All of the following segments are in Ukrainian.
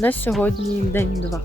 на сьогодні день-два.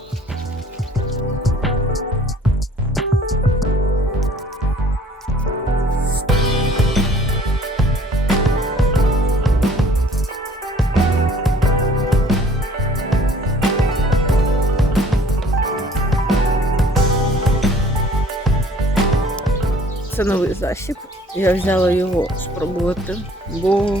Це новий засіб. Я взяла його спробувати, бо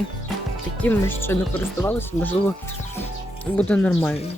таким ми ще не користувалися, можливо, буде нормально.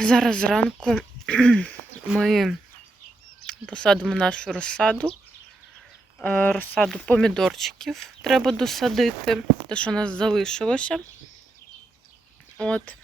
Зараз зранку ми посадимо нашу розсаду. Е, Розсаду помідорчиків треба досадити, те, що у нас залишилося. От.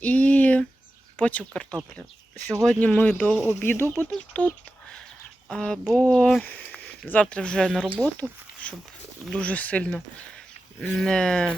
І потім картоплю. Сьогодні ми до обіду будемо тут, бо завтра вже на роботу, щоб дуже сильно не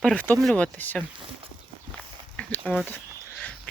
перевтомлюватися. От.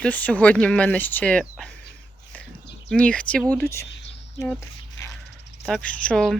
Плюс сьогодні в мене ще нігті будуть. От. Так що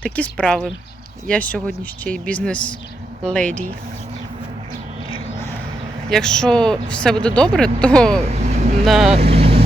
такі справи. Я сьогодні ще й бізнес-леді. Якщо все буде добре, то на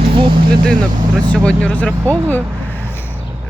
двох людинок сьогодні розраховую.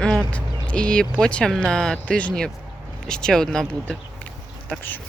От. І потім на тижні ще одна буде. Так що,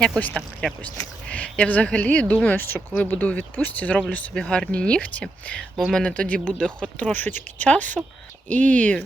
якось так, якось так. Я взагалі думаю, що коли буду у відпустці, зроблю собі гарні нігті, бо в мене тоді буде хоч трошечки часу. І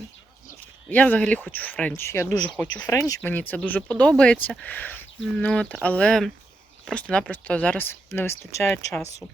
я взагалі хочу френч. Я дуже хочу френч, мені це дуже подобається. Ну, От, але просто-напросто зараз не вистачає часу.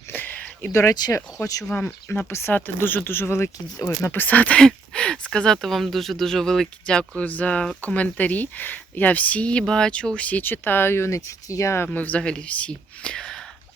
І, до речі, хочу вам написати дуже-дуже великі ой, написати, сказати вам дуже-дуже велике дякую за коментарі. Я всі бачу, всі читаю, не тільки я, ми взагалі всі.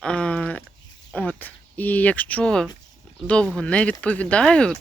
А, от. І якщо довго не відповідаю,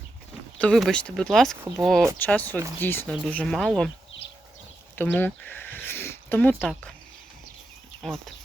то вибачте, будь ласка, бо часу дійсно дуже мало. Тому, тому так. От.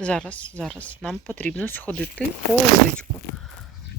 Зараз, зараз. Нам потрібно сходити по водичку,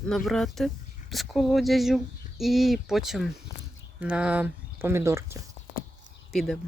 набрати з колодязю і потім на помідорки. Підемо.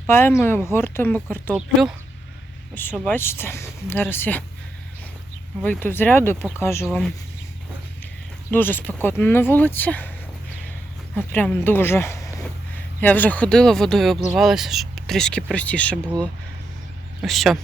Сапаємо і обгортуємо картоплю. Ось що бачите? Зараз я вийду з ряду і покажу вам. Дуже спекотно на вулиці. Прям дуже. Я вже ходила водою, обливалася, щоб трішки простіше було. Ось що.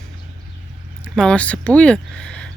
Мама сипує,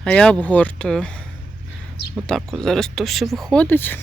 а я обгортую. Отак от зараз то все виходить.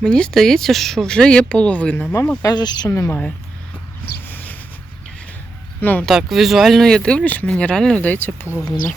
Мені здається, що вже є половина. Мама каже, що немає. Ну так, візуально я дивлюсь, мені реально здається половина.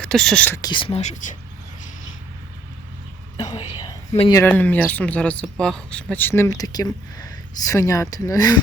Хто шашлики смажить? Ой, мені реально м'ясом зараз запахло смачним таким свинятиною.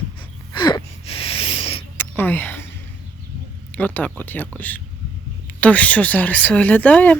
Ой. Отак от якось. То що зараз виглядає?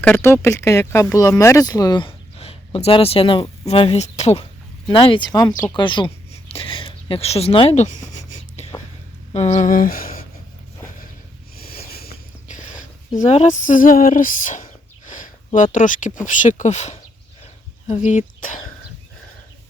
Картопелька, яка була мерзлою. От зараз я на- вам- навіть вам покажу. Якщо знайду. Е, Зараз, зараз. Влад трошки попшикав від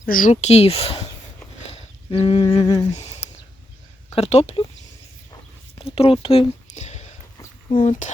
жуків. Картоплю отрутою. От.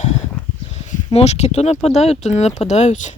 Мошки то нападають, то не нападають.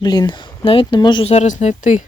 Блін, навіть не можу зараз знайти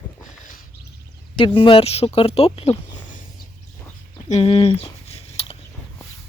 підмершу картоплю.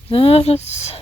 Зараз.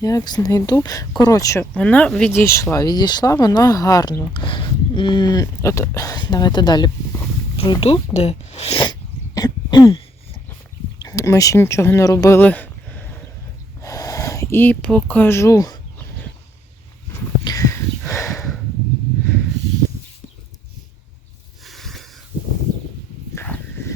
Як знайду. Коротше, вона відійшла. Відійшла вона гарно. От, давайте далі пройду, де ми ще нічого не робили. І покажу.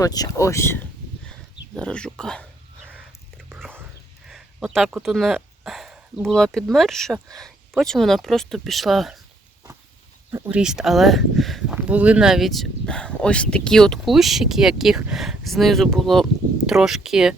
Коротше, ось. Зараз жука приберу. Отак от вона була підмерша, потім вона просто пішла у ріст, але були навіть ось такі от кущики, яких знизу було трошки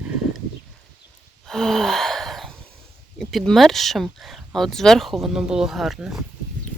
підмершим, а от зверху воно було гарне.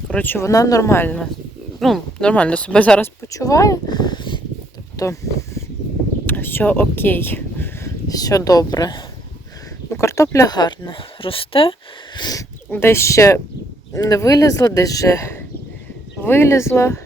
Коротше, вона нормальна. Ну, нормально себе зараз почуває. Тобто, все окей, все добре. Ну, картопля гарна, росте. Десь ще не вилізла, десь вже вилізла.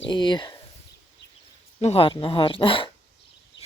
І ну гарно, гарно.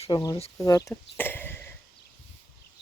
Що можу сказати?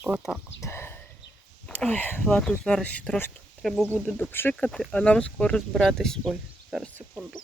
Отак от. Ой, ладно, зараз ще трошки треба буде допшикати, а нам скоро збиратись. Ой, зараз секунду.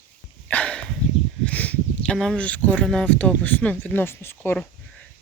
А нам вже скоро на автобус. Ну, відносно скоро.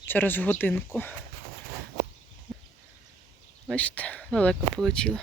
Через годинку. Бачите, далеко полетіла.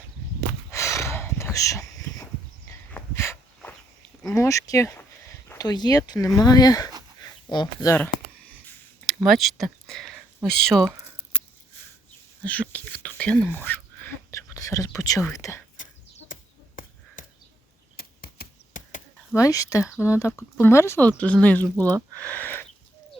Так що. Мошки то є, то немає. О, зараз. Бачите? Ось що. Жуків тут я не можу. Треба буде зараз почавити. Бачите, вона так от померзла, тут знизу була.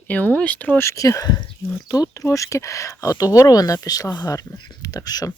І ось трошки, і отут трошки. А от угору вона пішла гарно. Так що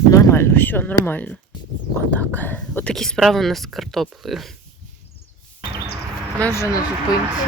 нормально, все нормально. Отак. От такі справи у нас з картоплею. Ми вже на зупинці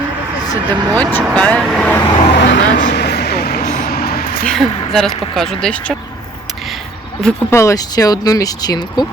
сидимо, чекаємо на наш автобус. Зараз покажу дещо. Викупала ще одну ліщинку.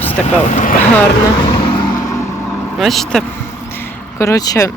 Ось така от гарна. Бачите? Коротше,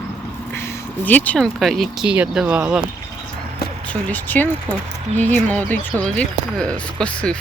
дівчинка, якій я давала цю ліщинку, її молодий чоловік е, скосив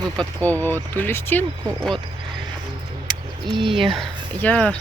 випадково ту ліщинку. От. І я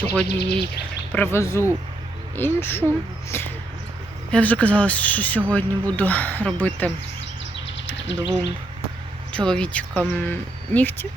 сьогодні їй привезу іншу. Я вже казала, що сьогодні буду робити двом чоловічкам нігті.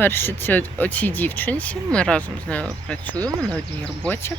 Перші це оцій дівчинці. Ми разом з нею працюємо на одній роботі.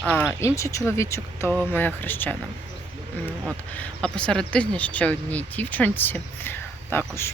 А інший чоловічок то моя хрещена. От. А посеред тижня ще одній дівчинці також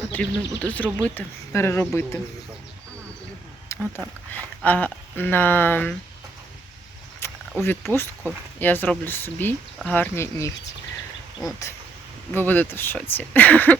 потрібно буде зробити, переробити. Отак. А на у відпустку я зроблю собі гарні нігті. От. Ви будете в шоці.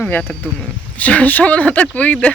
Ну, я так думаю, що, що вона так вийде.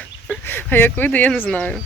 А як вийде, я не знаю.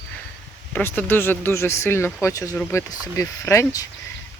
Просто дуже-дуже сильно хочу зробити собі френч.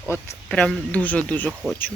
От прям дуже-дуже хочу.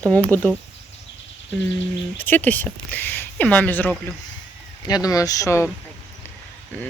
Тому буду вчитися і мамі зроблю. Я думаю, що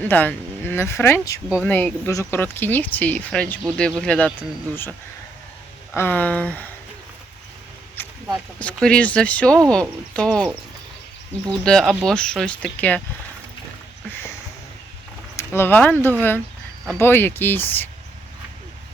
да, не френч, бо в неї дуже короткі нігті, і френч буде виглядати не дуже. А... Скоріш за всього, то буде, або щось таке лавандове, або якийсь,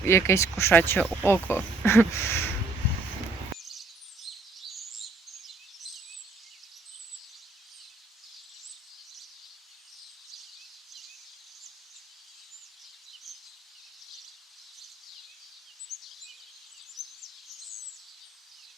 якесь кошаче око.